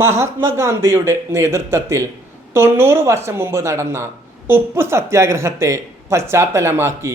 മഹാത്മാഗാന്ധിയുടെ നേതൃത്വത്തിൽ തൊണ്ണൂറ് വർഷം മുമ്പ് നടന്ന ഉപ്പ് സത്യാഗ്രഹത്തെ പശ്ചാത്തലമാക്കി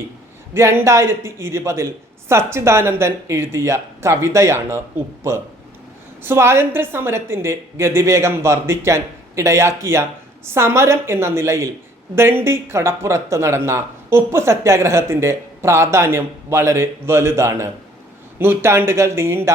രണ്ടായിരത്തി ഇരുപതിൽ സച്ചിദാനന്ദൻ എഴുതിയ കവിതയാണ് ഉപ്പ്. സ്വാതന്ത്ര്യ സമരത്തിന്റെ ഗതിവേഗം വർദ്ധിക്കാൻ ഇടയാക്കിയ സമരം എന്ന നിലയിൽ ദണ്ഡി കടപ്പുറത്ത് നടന്ന ഉപ്പ് സത്യാഗ്രഹത്തിന്റെ പ്രാധാന്യം വളരെ വലുതാണ്. നൂറ്റാണ്ടുകൾ നീണ്ട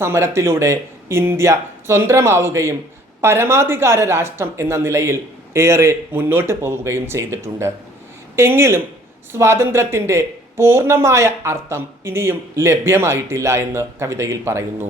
സമരത്തിലൂടെ ഇന്ത്യ സ്വതന്ത്രമാവുകയും പരമാധികാര രാഷ്ട്രം എന്ന നിലയിൽ ഏറെ മുന്നോട്ട് പോവുകയും ചെയ്തിട്ടുണ്ട്. എങ്കിലും സ്വാതന്ത്ര്യത്തിന്റെ പൂർണമായ അർത്ഥം ഇനിയും ലഭ്യമായിട്ടില്ല എന്ന് കവിതയിൽ പറയുന്നു.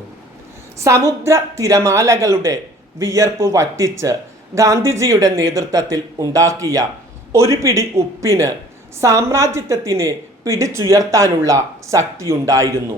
സമുദ്ര തിരമാലകളുടെ വിയർപ്പ് വറ്റിച്ച് ഗാന്ധിജിയുടെ നേതൃത്വത്തിൽ ഉണ്ടാക്കിയ ഒരു പിടി ഉപ്പിന് സാമ്രാജ്യത്വത്തിനെ പിടിച്ചുയർത്താനുള്ള ശക്തിയുണ്ടായിരുന്നു.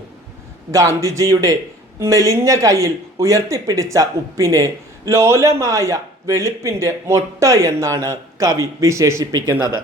ഗാന്ധിജിയുടെ മെലിഞ്ഞ കയ്യിൽ ഉയർത്തിപ്പിടിച്ച ഉപ്പിനെ ലോലമായ വെളുപ്പിന്റെ മൊട്ട എന്നാണ് കവി വിശേഷിപ്പിക്കുന്നത്.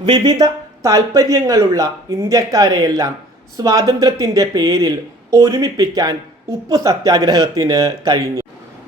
വിവിധ താൽപ്പര്യങ്ങളുള്ള ഇന്ത്യക്കാരെയെല്ലാം സ്വാതന്ത്ര്യത്തിന്റെ പേരിൽ ഒരുമിപ്പിക്കാൻ ഉപ്പ് സത്യാഗ്രഹത്തിന് കഴിഞ്ഞു.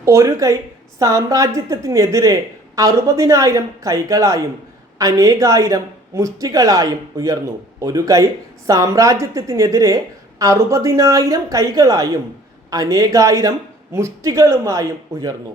ഒരു കൈ സാമ്രാജ്യത്വത്തിനെതിരെ അറുപതിനായിരം കൈകളായും അനേകായിരം മുഷ്ടികളായും ഉയർന്നു. ഒരു കൈ സാമ്രാജ്യത്വത്തിനെതിരെ അറുപതിനായിരം കൈകളായും അനേകായിരം മുഷ്ടികളുമായും ഉയർന്നു.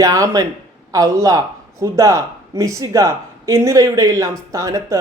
രാമൻ അള്ള ഹുദ മിശിക എന്നിവയുടെയെല്ലാം സ്ഥാനത്ത്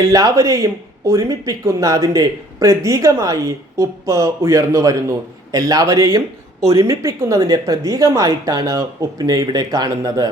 എല്ലാവരെയും ഒരുമിപ്പിക്കുന്ന അതിന്റെ പ്രതീകമായി ഉപ്പ് ഉയർന്നു വരുന്നു. എല്ലാവരെയും ഒരുമിപ്പിക്കുന്നതിന്റെ പ്രതീകമായിട്ടാണ് ഉപ്പിനെ ഇവിടെ കാണുന്നത്.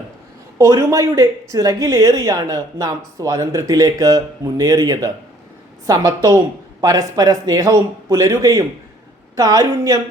ഒരുമയുടെ ചിറകിലേറിയാണ് നാം സ്വാതന്ത്ര്യത്തിലേക്ക് മുന്നേറിയത്. സമത്വവും പരസ്പര സ്നേഹവും പുലരുകയും കാരുണ്യം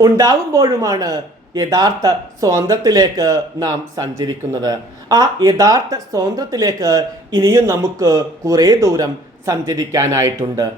ഉണ്ടാകുമ്പോഴുമാണ് യഥാർത്ഥ സ്വാതന്ത്ര്യത്തിലേക്ക് നാം സഞ്ചരിക്കുന്നത്. ആ യഥാർത്ഥ സ്വാതന്ത്ര്യത്തിലേക്ക് ഇനിയും നമുക്ക് കുറേ ദൂരം സഞ്ചരിക്കാനായിട്ടുണ്ട്.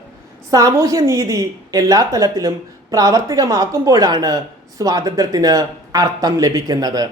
സാമൂഹ്യ നീതി എല്ലാ തലത്തിലും പ്രാവർത്തികമാക്കുമ്പോഴാണ് സ്വാതന്ത്ര്യത്തിന് അർത്ഥം ലഭിക്കുന്നത്.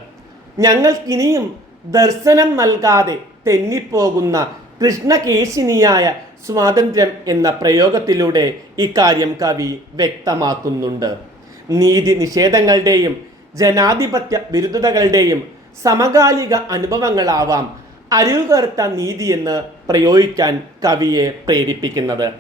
ഞങ്ങൾക്കിനിയും ദർശനം നൽകാതെ തെന്നിപ്പോകുന്ന കൃഷ്ണകേശിനിയായ സ്വാതന്ത്ര്യം എന്ന പ്രയോഗത്തിലൂടെ ഇക്കാര്യം കവി വ്യക്തമാക്കുന്നുണ്ട്. നീതി നിഷേധങ്ങളുടെയും ജനാധിപത്യ വിരുദ്ധതകളുടെയും സമകാലിക അനുഭവങ്ങളാവാം അരുകറുത്ത നീതി എന്ന് പ്രയോഗിക്കാൻ കവിയെ പ്രേരിപ്പിക്കുന്നത്.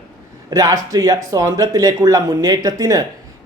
രാഷ്ട്രീയ സ്വാതന്ത്ര്യത്തിലേക്കുള്ള മുന്നേറ്റത്തിന്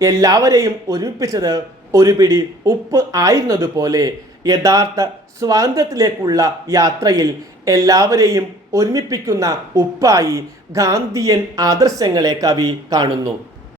എല്ലാവരെയും ഒരുമിപ്പിച്ചത് ഒരു പിടി ഉപ്പ് ആയിരുന്നതുപോലെ യഥാർത്ഥ സ്വാതന്ത്ര്യത്തിലേക്കുള്ള യാത്രയിൽ എല്ലാവരെയും ഒരുമിപ്പിക്കുന്ന ഉപ്പായി ഗാന്ധിയൻ ആദർശങ്ങളെ കവി കാണുന്നു.